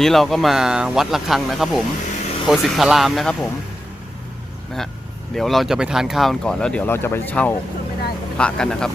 นี้เราก็มาวัดระฆังนะครับผมโคสิตพารามนะครับผมนะฮะเดี๋ยวเราจะไปทานข้าวกันก่อนแล้ว เดี๋ยวเราจะไปเช่าพระกันนะครับ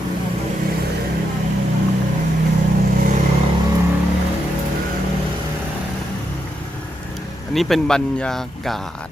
อันนี้เป็นบรรยากาศ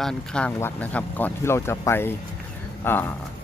ด้านข้างวัดนะครับ ก่อนที่เราจะไป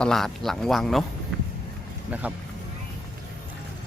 ตลาดหลังวังเนาะนะครับ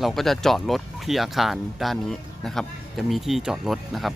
เราก็จะจอดรถที่อาคารด้านนี้ นะครับ จะมีที่จอดรถนะครับ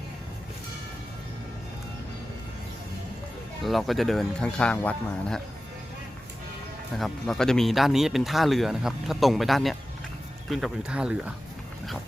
เราก็จะเดินข้างๆวัดมานะฮะนะครับเราก็จะมีด้านนี้เป็นท่าเรือนะครับ ถ้าตรงไปด้านเนี้ยขึ้นกับเป็นท่าเรือนะครับ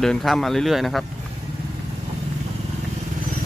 เดินข้ามมาเรื่อยๆนะครับ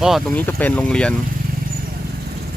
ก็ตรงนี้จะเป็นโรงเรียน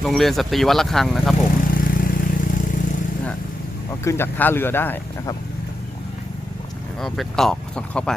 โรงเรียนสตรีวัดระฆังนะครับผม ขึ้นจากท่าเรือได้นะครับก็ไปตอกสดเข้าไป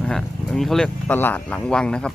นะฮะตรงนี้เขาเรียกตลาดหลังวังนะครับ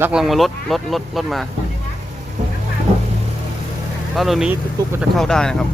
ลักลังมารถรถรถรถมาถ้าตรงนี้ตุ๊กๆก็จะเข้าได้นะครับ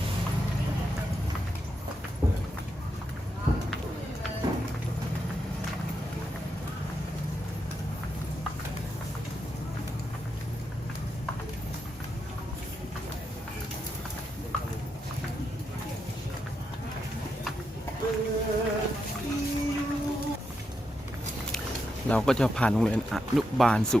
ก็จะผ่านโรงเรียนอนุบาลสุ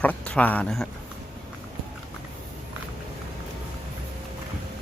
พระตรานะฮะ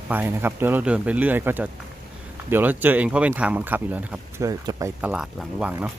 ไปนะครับ เดี๋ยวเราเดินไปเรื่อยก็จะ เดี๋ยวเราเจอเองเพราะเป็นทางบังคับอยู่แล้วนะครับ เพื่อจะไปตลาดหลังวังเนาะ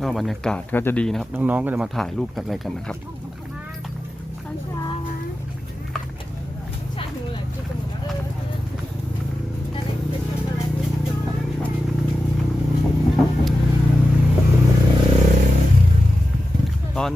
ก็บรรยากาศก็จะดีนะครับ น้องๆก็จะมาถ่ายรูปกันอะไรกันนะครับ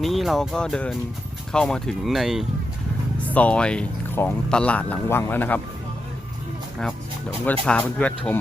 นี้เราก็เดินเข้ามาถึงในซอยของตลาดหลังวังแล้วนะครับนะครับ เดี๋ยวผมก็จะพาเพื่อนๆชม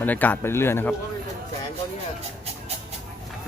บรรยากาศไปเรื่อยๆนะครับแสงเขาเนี่ย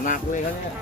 หนักเลยเขาเนี่ย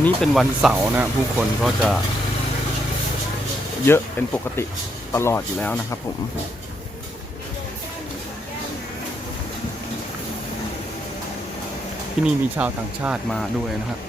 วันนี้เป็นวันเสาร์นะผู้คนก็จะเยอะเป็นปกติตลอดอยู่แล้วนะครับผมที่นี่มีชาวต่างชาติมาด้วยนะครับ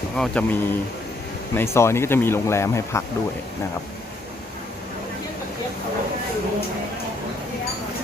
แล้วก็จะมีในซอยนี้ก็จะมีโรงแรมให้พักด้วยนะครับ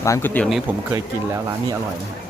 ร้านก๋วยเตี๋ยวนี้ผมเคยกินแล้วร้านนี้อร่อยนะ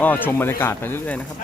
อ๋อชมบรรยากาศไปเรื่อยๆนะครับ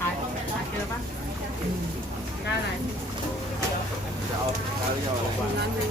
ขายต้องขายเจอปะกล้าไหนจะเอาแล้วจะเอาอะไรนั้นนึง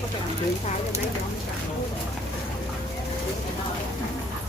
ก็เป็นสีขาวจะไม่ย้อมกัน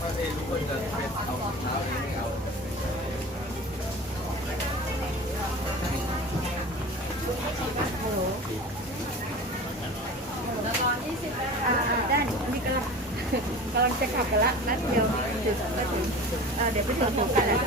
ก็เองทุกคนจะเป็นเอาขาวเองไม่เอา อ่าได้นี่ก็กำลังจะขับกันละนัดเดียวถึงก็ถึงเเดี๋ยวไปถึงถึงกันแล้ว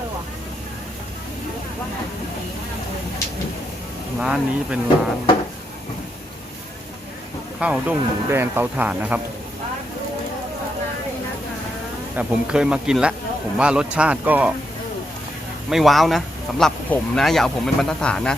ร้านนี้เป็นร้านข้าวด้งหมูแดงเตาถ่านนะครับ แต่ผมเคยมากินแล้ว ผมว่ารสชาติก็ไม่ว้าวนะสำหรับผมนะ อย่าเอาผมเป็นบรรทัดฐานนะ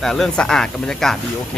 แต่เรื่องสะอาดกับบรรยากาศดีโอเค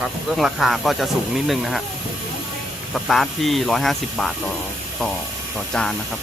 ครับเรื่องราคาก็จะสูงนิดนึงนะฮะสตาร์ทที่ 150 บาทต่อต่อต่อจานนะครับ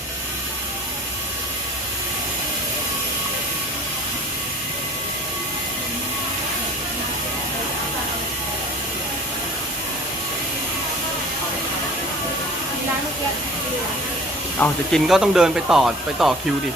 เอาจะกินก็ต้องเดินไปต่อไปต่อคิวดิ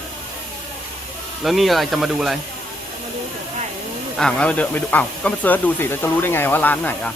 แล้วนี่อะไรจะมาดูอะไร มาดูเสือไก่ อ่างั้นมาเดินไปดูอ้าวก็มาเซิร์ชดูสิเราจะรู้ได้ไงว่าร้านไหนอะ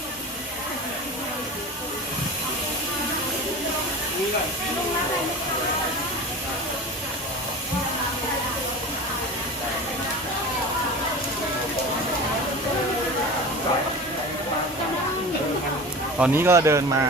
ตอนนี้ก็เดินมา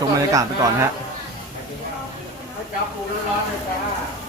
ชมบรรยากาศไปก่อนฮะจับปูร้อนๆ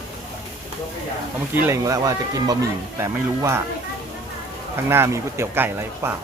เพราะเมื่อกี้เล็งไว้แล้วว่าจะกินบะหมี่แต่ไม่รู้ว่า ข้างหน้ามีก๋วยเตี๋ยวไก่อะไรหรือเปล่า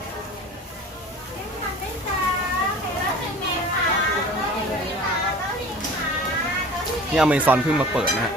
นี่อเมซอนเพิ่งมาเปิดนะฮะ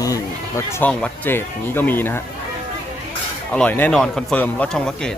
นี่รถช่องวัดเจดอย่างนี้ก็มีนะฮะ อร่อยแน่นอนคอนเฟิร์มรถช่องวัดเจด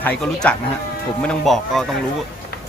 ใครก็รู้จักนะฮะ ผมไม่ต้องบอกก็ต้องรู้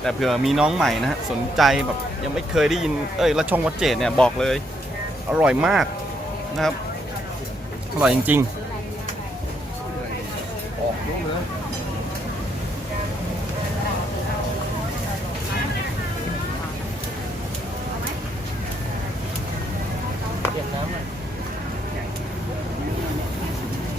แต่เผื่อมีน้องใหม่นะฮะสนใจแบบยังไม่เคยได้ยินเอ้ยรถช่องวัดเจดเนี่ยบอกเลย อร่อยมากนะครับ อร่อยจริงออกยุ่งเลยๆ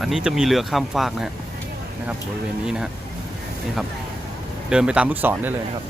อันนี้จะมีเรือข้ามฟากนะฮะ นะครับบริเวณนี้นะฮะนี่ครับ เดินไปตามลูกศรได้เลยนะครับ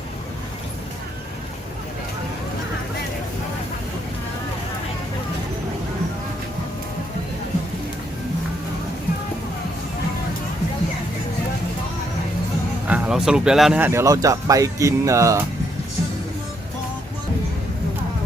อะเราสรุปได้แล้วนะฮะเดี๋ยวเราจะไปกินเอ่อ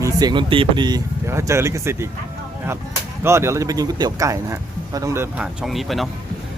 มีเสียงดนตรีพอดี เดี๋ยวเจอลิขสิทธิ์อีกนะครับ ก็เดี๋ยวเราจะไปกินก๋วยเตี๋ยวไก่นะฮะก็ต้องเดินผ่านช่องนี้ไปเนาะ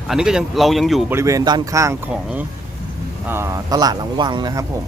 อันนี้ก็ยังเรายังอยู่บริเวณด้านข้างของอตลาดหลังวังนะครับผม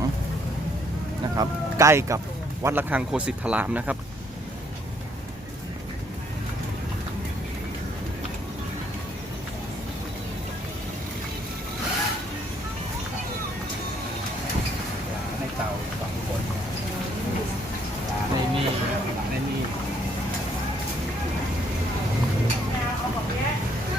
นะครับใกล้กับวัดระฆังโคสิทธารามนะครับ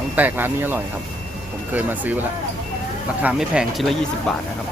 ทั้งแตกร้านนี้อร่อยครับ ผมเคยมาซื้อไปแล้วราคาไม่แพงชิ้นละ 20 บาทนะครับ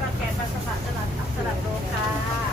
ปลาแกะปลาสลัดสลัดสลัดโลค่ะ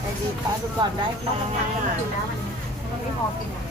แต่ดีปลาดูก่อนได้ค่ะวันนี้พอกินอะ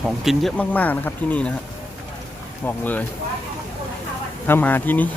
ของกินเยอะมากๆนะครับที่นี่นะครับบอกเลย ถ้ามาที่นี่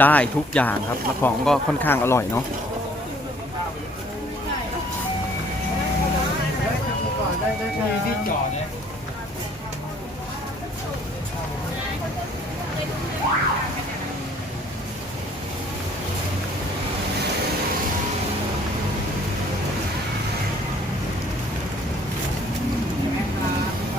ได้ทุกอย่างครับและของก็ค่อนข้างอร่อยเนาะ มีที่จอดเนี่ย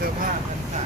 เสื้อผ้าพันษา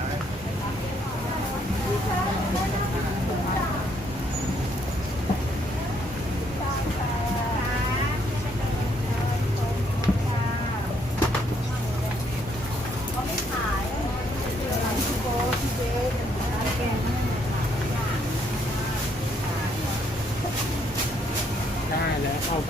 ได้แล้ว เข้าแ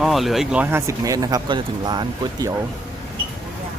อ๋อเหลืออีก 150 เมตรนะครับ ก็จะถึงร้านก๋วยเตี๋ยว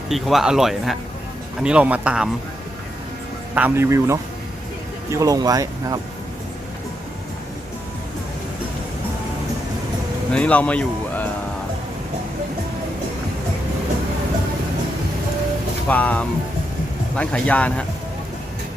ที่เขาว่าอร่อยนะฮะ อันนี้เรามาตามตามรีวิวเนาะที่เขาลงไว้นะครับอันนี้เรามาอยู่ ฟาร์มร้านขายยานะฮะ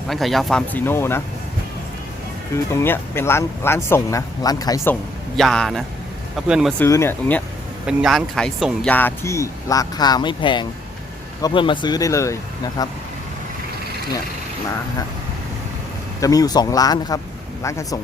ร้านขายยาฟาร์มซีโน่นะ คือตรงเนี้ยเป็นร้านร้านส่งนะร้านขายส่งยานะถ้าเพื่อนมาซื้อเนี่ยตรงเนี้ยเป็นร้านขายส่งยาที่ราคาไม่แพง ก็เพื่อนมาซื้อได้เลยนะครับเนี่ยมาฮะจะมีอยู่สองร้านนะครับ ร้านขายส่ง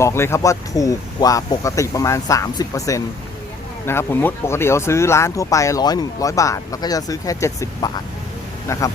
บอกเลยครับว่าถูกกว่าปกติประมาณ 30% นะครับผมมุติปกติเราซื้อร้านทั่วไปร้อยหนึ่งร้อยบาทเราก็จะซื้อแค่ 70 บาทนะครับ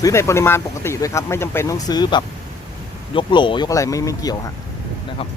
ซื้อในปริมาณปกติด้วยครับ ไม่จำเป็นต้องซื้อแบบยกโหลยกอะไรไม่ไม่เกี่ยวฮะนะครับ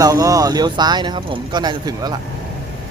เราก็เลี้ยวซ้ายนะครับ ผมก็น่าจะถึงแล้วล่ะ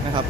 นะครับ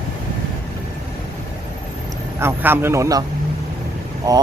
อ้าวข้ามถนนเหรออ๋อ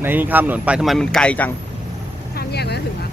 ในนี้ข้ามถนนไปทำไมมันไกลจังข้ามแยกแล้วถึงอะ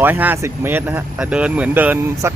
ร้อยห้าสิบเมตรนะฮะแต่เดินเหมือนเดินสัก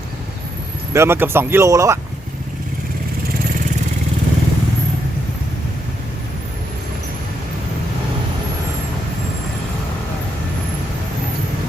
เดินมาเกือบสองกิโลแล้วอะ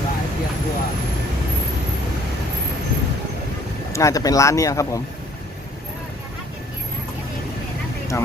ลายเทียบตัว น่าจะเป็นร้านนี้ครับผม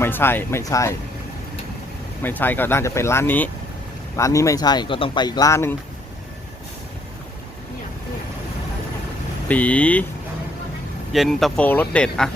ไม่ใช่ไม่ใช่ ไม่ใช่ก็น่าจะเป็นร้านนี้ ร้านนี้ไม่ใช่ก็ต้องไปอีกร้านหนึ่งเนี่ยเยตีเย็นตาโฟรสเด็ดอะ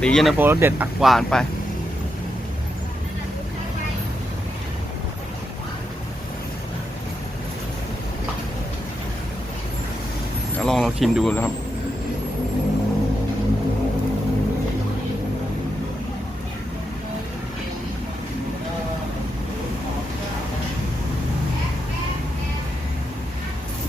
ตีเย็นตาโฟรสเด็ดอะหวานไปลองเราชิมดูนะครับ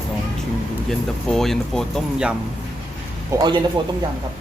ลองชิมดูเย็ นตาโฟเย็นตาโฟต้มยำผมเอาเย็นตาโฟต้มยำครับ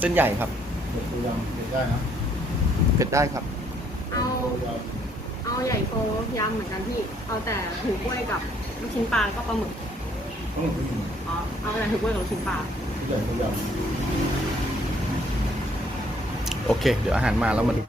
เส้นใหญ่ครับเด็กตัวยำเด็กได้นะเผ็ดได้ครับเอาเอาใหญ่โตยำเหมือนกันพี่ เอาแต่หูกล้วยกับลูกชิ้นปลาแล้วก็ปลาหมึกต้องเป็นอ๋อเอาแต่หูกล้วยกับลูกชิ้นปลาใหญ่ตัวยโอเค เดี๋ยวอาหารมาแล้วมาดู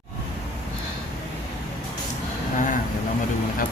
อ่าเดี๋ยวเรามาดูนะครับ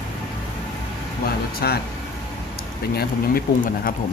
ว่ารสชาติ เป็นไงผมยังไม่ปรุงกันนะครับ ผม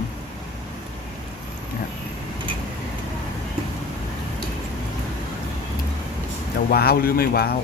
นะจะว้าวหรือไม่ว้าว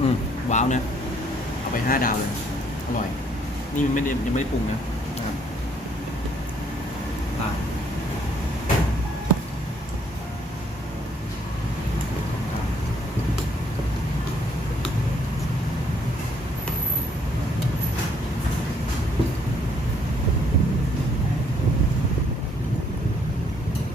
อืมว้าวเนี่ย เอาไปห้าดาวเลย อร่อย นี่ไม่ได้ยังไม่ได้ปรุงนะ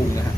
รุงนะฮะ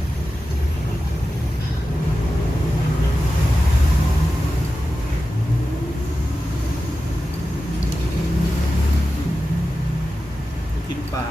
กินปลา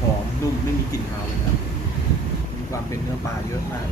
หอมนุ่มไม่มีกลิ่นคาวเลยครับ มีความเป็นเนื้อปลาเยอะมาก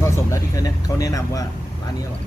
ก็สมแล้วที่เขาแนะเขาแนะนำว่าร้านนี้อร่อย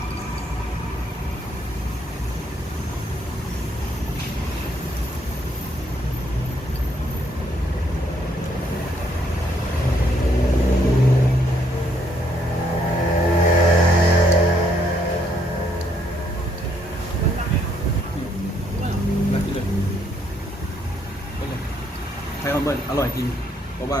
เบิร์นอร่อยจริง เพราะว่า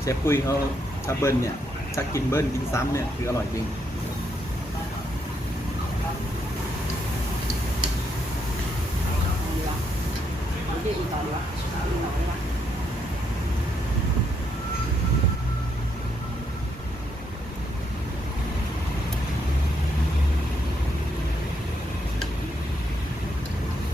เชฟปุ้ยเขาถ้าเบิลเนี่ยถ้ากินเบิลกินซ้ำเนี่ยคืออร่อยจริง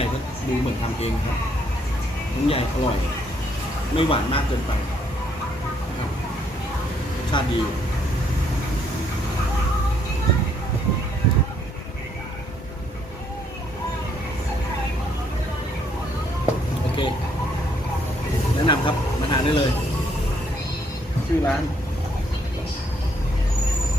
ใหญ่ก็ดูเหมือนทำเองครับน้ำใหญ่อร่อย ไม่หวานมากเกินไปนะครับรสชาติดีอยู่